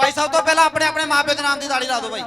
ਭਾਈ ਸਭ ਤੋਂ ਪਹਿਲਾਂ ਆਪਣੇ ਆਪਣੇ ਮਾਪਿਓ ਦੇ ਨਾਮ ਦੀ ਤਾੜੀ ਲਾ ਦਿਓ ਭਾਈ।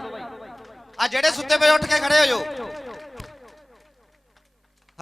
ਆ ਜਿਹੜੇ ਸੁੱਤੇ ਪਏ ਉੱਠ ਕੇ ਖੜੇ ਹੋ ਜਾਓ।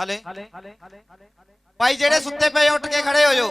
ਹਲੇ। ਭਾਈ ਜਿਹੜੇ ਸੁੱਤੇ ਪਏ ਉੱਠ ਕੇ ਖੜੇ ਹੋ ਜਾਓ।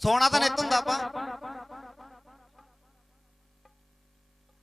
ਸੋਣਾ ਤਾਂ ਨਿੱਤ ਹੁੰਦਾ ਆਪਾਂ।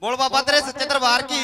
ਬੋਲ ਬਾਬਾ, ਤੇਰੇ ਸੱਚੇ ਦਰਬਾਰ ਕੀ?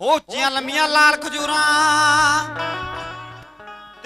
ਉਹ ਉੱਚੀਆਂ ਲੰਮੀਆਂ ਲਾਲ ਖਜੂਰਾਂ।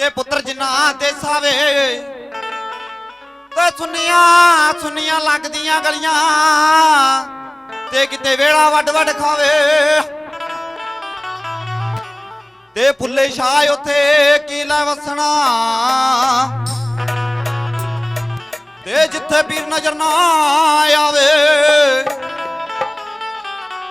ਤੇ ਪੁੱਤਰ ਜਿਨ੍ਹਾਂ ਦੇ ਸਾਵੇ। ਤੇ ਸੁੰਨੀਆਂ ਸੁੰਨੀਆਂ ਲੱਗਦੀਆਂ ਗਲੀਆਂ ਤੇ ਕਿਤੇ ਵੇੜਾ ਵੱਡ ਵੱਡ ਖਾਵੇ। ਤੇ ਫੁੱਲੇ ਸ਼ਾਹ ਉੱਥੇ ਕੀਲਾ ਵਸਣਾ। ਤੇ ਜਿੱਥੇ ਪੀਰ ਨਜ਼ਰ ਨਾ ਆਵੇ।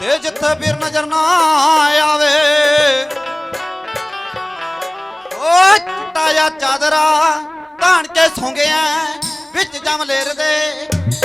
ਤੇ ਜਿੱਥੇ ਪੀਰ ਨਜ਼ਰ ਨਾ ਆਵੇ। ਓ ਚਿੱਟਾ ਜਿਹਾ ਚਾਦਰਾ, ਧਾਣ ਕੇ ਸੌਂਗਿਆ ਵਿੱਚ ਜਮ ਲੇਰ ਦੇ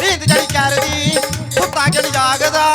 ਨੀਂਦ ਜੜੀ ਕਰਦੀ ਸੁੱਤਾ ਕਿਉਂ ਜਾਗਦਾ।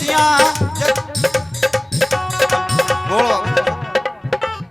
ਰੋਗ ਬੋਲੋ।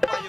ਭਾਈ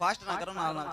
ਫਾਸਟ ਨਾ ਕਰੋ। ਕਰੋ, ਨਾਲ ਨਾਲ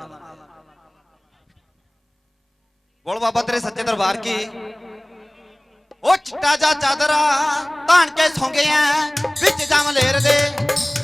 ਬੋਲ ਬਾਬਾ ਤੇਰੇ ਸੱਚੇ ਦਰਬਾਰ ਕੀ? ਉਹ ਚਿੱਟਾ ਜਾ ਚਾਦਰਾ ਧਾਣ ਕੇ ਸੌਂਗਿਆ ਵਿੱਚ ਜਮ ਲੇਰ ਦੇ,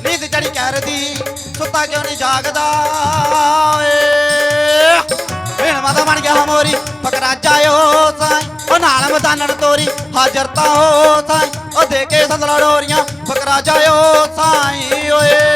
ਨੀਂਦ ਚੜੀ ਕਰਦੀ ਸੁੱਤਾ ਕਿਉਂ ਨਹੀਂ ਜਾਗਦਾ? ਏ ਭੇਣ ਮਾਤਾ ਬਣ ਗਿਆ ਮੋਰੀ ਫਕਰਾ ਜਾਇਓ ਸਾਈ। ਉਹ ਨਾਲ ਮਦਾਨਣ ਤੋਰੀ, ਹਾਜ਼ਰ ਤਾਂ ਹੋ ਸਾਈ। ਉਹ ਦੇ ਕੇ ਸੰਦਲਾ ਡੋਰੀਆਂ ਫਕਰਾ ਜਾਇਓ ਸਾਈ। ਓਏ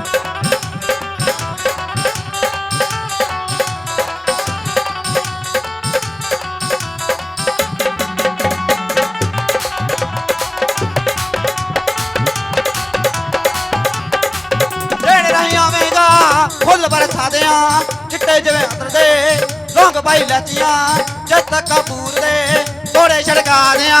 ਫੁੱਲ ਬਰਸਾਦੇ ਚਿੱਟੇ ਜਿਵੇਂ ਅਤਰ ਦੇ ਲੋਂਗ ਪਾਈ ਲੈਚੀਆਂ ਜਦ ਤੱਕ ਕਪੂਰ ਦੇ ਥੋੜੇ ਛੜਕਾ ਦਿਆਂ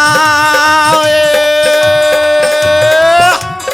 ਓਏ।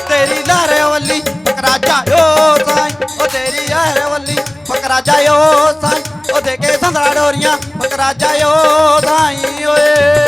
ਤੇਰੀ ਲਹਿਰੇ ਵੱਲੀ ਫਕਰਾ ਜਾਇਓ ਸਾਈ, ਉਹ ਤੇਰੀ ਲਹਿਰੇ ਵੱਲੀ ਫਕਰਾ ਜਾਇਓ ਸਾਈ, ਉਹ ਦੇ ਕੇ ਸੰਦਰਾ ਡੋਰੀਆਂ ਫਕਰਾ ਜਾਇਓ ਸਾਈ, ਓਏ।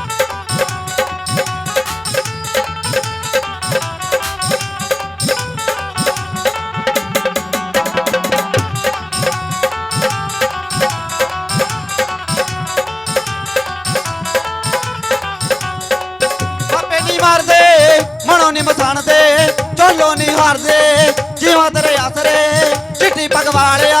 ਨਹੀਂ ਮਸਾਣਦੇ ਨਹੀਂ ਹਾਰਦੇ, ਜੀਵਾਂ ਤੇਰੇ ਆਸਰੇ ਚਿੱਟੀ ਪੱਗ ਵਾਲਿਆ।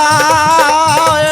ਓਏ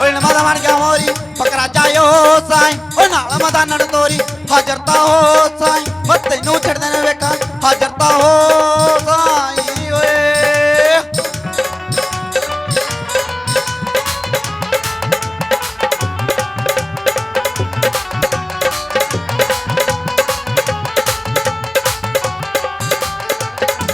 ਓਏ ਨਮਾਦਾ ਬਣ ਗਿਆ ਮੋਰੀ ਫਕਰਾ ਜਾਇਓ ਸਾਈ। ਓ ਨਾਲ ਮਦਾ ਨੜ ਤੋਰੀ, ਹਾਜ਼ਰ ਤਾ ਹੋ ਸਾਈ। ਮੈਂ ਤੈਨੂੰ ਛੱਡਦੇ ਨੇ ਵੇਖਾਂ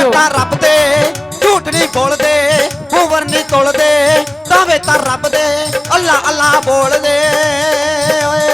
ਤਾਂ ਰੱਬ ਦੇ, ਝੂਠ ਨਹੀਂ ਬੋਲਦੇ ਹੂਵਰ ਨਹੀਂ ਤੋਲਦੇ ਤਾਵੇਂ ਤਾਂ ਰੱਬ ਦੇ, ਅੱਲਾ ਅੱਲਾ ਬੋਲਦੇ। ਓਏ।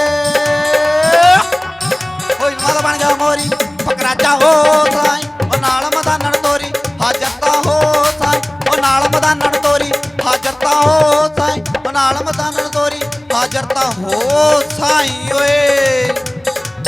ਓਏ ਮਾਦਾ ਬਣ ਗਿਆ ਮੋਰੀ ਫਕਰਾ ਜਾਓ ਸਾਈ, ਉਹ ਨਾਲ ਮਦਾਨਣ ਤੋਰੀ, ਹਾਜ਼ਰ ਤਾਂ ਹੋ ਸਾਈ, ਉਹ ਨਾਲ ਮਦਾਨਣ ਤੋਰੀ, ਹਾਜ਼ਰ ਤਾਂ ਹੋ ਸਾਈ, ਉਹ ਨਾਲ ਮਦਾਨਣ ਤੋਰੀ, ਹਾਜ਼ਰ ਤਾਂ ਹੋ ਸਾਈ, ਓਏ।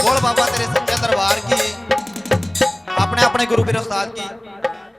ਬੋਲ ਬਾਬਾ ਤੇਰੇ ਸੱਚੇ ਦਰਬਾਰ ਕੀ ਆਪਣੇ ਗੁਰੂ ਪੀਰ ਉਸਤਾਦ ਕੀ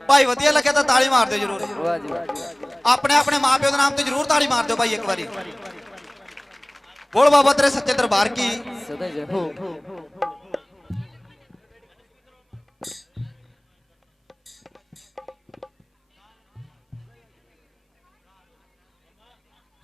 ਭਾਈ ਵਧੀਆ ਲੱਗਿਆ ਤਾਂ ਤਾਲੀ ਮਾਰ ਦਿਓ ਜਰੂਰ। ਵਾਹ ਆਪਣੇ ਆਪਣੇ ਮਾਪਿਓ ਦੇ ਨਾਮ ਤੇ ਜਰੂਰ ਤਾਲੀ ਮਾਰ ਦਿਓ ਭਾਈ ਇੱਕ ਵਾਰੀ। ਬੋਲ ਬਾਬਾ ਤੇਰੇ ਸੱਚੇ ਦਰਬਾਰ ਕੀ?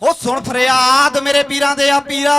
ਹੋ ਸੁਣ ਫਰਿਆਦ ਮੇਰੇ ਪੀਰਾਂ ਦੇ ਆ ਪੀਰਾ।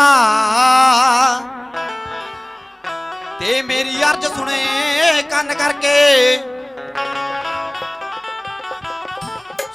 ਤੇ ਮੇਰੀ ਅਰਜ਼ ਸੁਣੇ ਕੰਨ ਕਰਕੇ।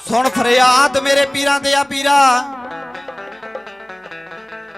ਸੁਣ ਫਰਿਆਦ ਮੇਰੇ ਪੀਰਾਂ ਦੇ ਆ ਪੀਰਾ।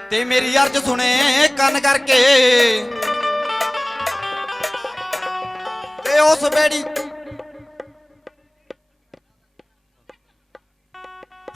ਤੇ ਮੇਰੀ ਅਰਜ਼ ਸੁਣੇ ਕੰਨ ਕਰਕੇ। ਤੇ ਉਸ ਬੇੜੀ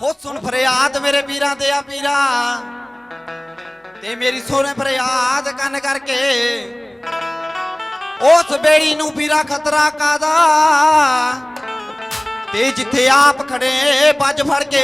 ਹੋ ਸੁਣ ਫਰਿਆਦ ਮੇਰੇ ਪੀਰਾਂ ਦੇ ਆ ਪੀਰਾ। ਤੇ ਮੇਰੀ ਸੋਹਣੇ ਫਰਿਆਦ ਕੰਨ ਕਰਕੇ। ਉਸ ਬੇੜੀ ਨੂੰ ਪੀਰਾ ਖਤਰਾ ਕਾਦਾ? ਤੇ ਜਿੱਥੇ ਆਪ ਖੜੇ ਵੱਜ ਫੜ ਕੇ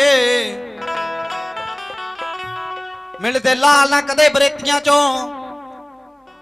ਮਿਲਦੇ ਲਾਲ ਨਾ ਕਦੇ ਬਰੇਤੀਆਂ ਚੋਂ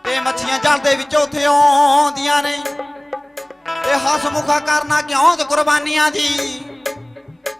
ਤੇ ਮੱਛੀਆਂ ਜਲ ਦੇ ਵਿੱਚੋਂ ਉੱਥੇ ਆਉਂਦੀਆਂ ਨੇ। ਤੇ ਹਸਮੁਖਾ ਕਰਨਾ ਕਿਉਂ ਤੇ ਕੁਰਬਾਨੀਆਂ ਦੀ?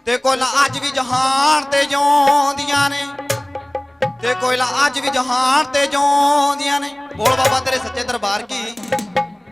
ਤੇ ਕੋਇਲਾ ਅੱਜ ਵੀ ਜਹਾਨ ਤੇ ਜਿਉਂਦੀਆਂ ਨੇ। ਤੇ ਕੋਇਲਾ ਅੱਜ ਵੀ ਜਹਾਨ ਤੇ ਜਿਉਂਦੀਆਂ ਨੇ। ਬੋਲ ਬਾਬਾ ਤੇਰੇ ਸੱਚੇ ਦਰਬਾਰ ਕੀ?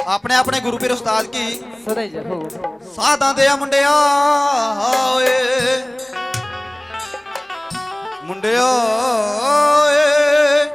ਆਪਣੇ ਆਪਣੇ ਗੁਰੂ ਪੀਰ ਉਸਤਾਦ ਕੀ? ਸਦਾ ਹੀ ਹੋ ਸਾਧਾਂ ਦੇ ਆ ਮੁੰਡਿਆ ਓਏ ਮੁੰਡਿਆ ਓਏ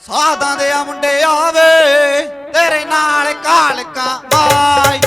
ਸਾਧਾਂ ਦੇ ਆ ਮੁੰਡਿਆ ਵੇ ਤੇਰੇ ਨਾਲ ਕਾਲਕਾ ਮਾਈ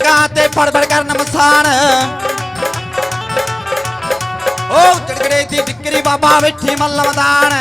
ਕਰਦੀ ਤੇ ਫੜ ਕਰਨ ਮਸਾਨ। ਓ ਚੜਗੜੇ ਦੀ ਟਿੱਕਰੀ ਬਾਬਾ ਬੈਠੀ ਮੱਲਮਦਾਨ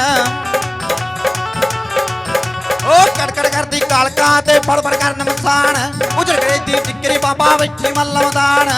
ਓ ਕੜ ਕਰਦੀ ਕਾਲਕਾ ਤੇ ਫੜ ਕਰਨ ਮਸਾਨ। ਓ ਚੜਗੜੇ ਦੀ ਟਿੱਕਰੀ ਬਾਬਾ ਬੈਠੀ ਮੱਲਮਦਾਨ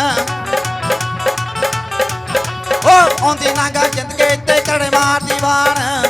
ਓ ਆਉਂਦੀ ਨਾਗਾ ਜ਼ਿੰਦਗੀ ਤੇ ਕੜੇ ਮਾਰਦੀ ਬਾਣ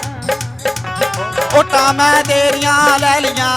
ਓਟਾ ਮੈਂ ਤੇਰੀਆਂ ਲੈ ਲੀਆਂ,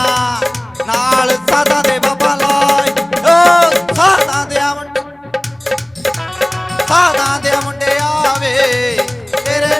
ਨਾਲ ਸਾਦਾ ਦੇ ਬਾਬਾ ਲਾਈ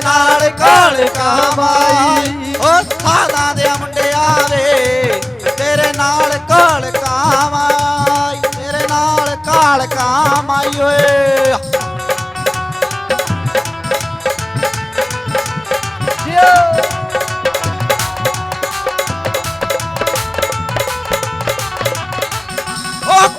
ਨਾਲ ਕਾਲ ਕਾਮਾਈ। ਓ ਸਾਦਾ ਦੇ ਮੁੰਡੇ ਆਵੇ ਤੇਰੇ ਨਾਲ ਕਾਲ ਕਾਮਾਈ ਤੇਰੇ ਨਾਲ ਕਾਲ ਕਾਮਾਈ ਓਏ।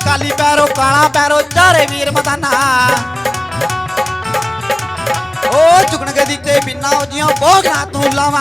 ਕਾਲੀ ਪੈਰੋ ਕਾਲਾ ਪੈਰੋ ਚਾਰੇ ਵੀਰ ਮਦਾਨਾ। ਓ ਚੁਗਣ ਗਦੀ ਤੇ ਬਿਨਾ ਉਜੀਆਂ ਭੋਗਣਾ ਤੂੰ ਲਾਵਾ।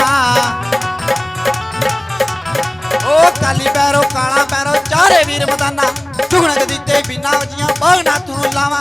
ਓ ਕਾਲੀ ਪੈਰੋ, ਕਾਲਾ ਪੈਰੋ, ਚਾਰੇ ਵੀਰ ਮਦਾਨਾ ਚੁਗਣ ਗਦੀ ਤੇ ਬਿਨਾ ਉਜੀਆਂ ਭੋਗਣਾ ਤੂੰ ਲਾਵਾ।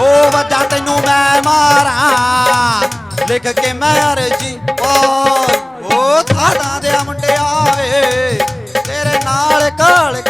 ਓ ਵੱਜਾ ਤੈਨੂੰ ਮੈਂ ਮਾਰਾਂ, ਲਿਖ ਕੇ ਮੈਂ ਅਰਜੀ ਓਏ ਓ ਥਾਦਾ ਦੇ ਮੁੰਡਿਆ ਵੇ ਤੇਰੇ ਨਾਲ ਕਾਲ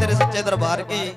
ਬੋਲ ਬਾਬਾ ਤੇਰੇ ਸੱਚੇ ਦਰਬਾਰ ਕੀ?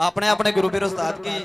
ਆਪਣੇ ਆਪਣੇ ਗੁਰੂ ਪੀਰ ਉਸਤਾਦ ਕੀ?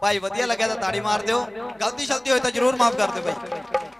ਭਾਈ ਵਧੀਆ ਲੱਗਿਆ ਤਾਂ ਤਾੜੀ ਮਾਰ ਦਿਓ। ਗਲਤੀ ਸ਼ਲਤੀ ਹੋਈ ਤਾਂ ਜਰੂਰ ਮਾਫ ਕਰ ਦਿਓ ਭਾਈ।